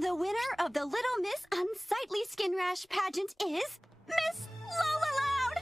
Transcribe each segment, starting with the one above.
The winner of the Little Miss Unsightly Skin Rash pageant is Miss Lola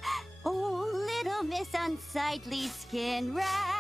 Oh, Little Miss Unsightly Skin Rash.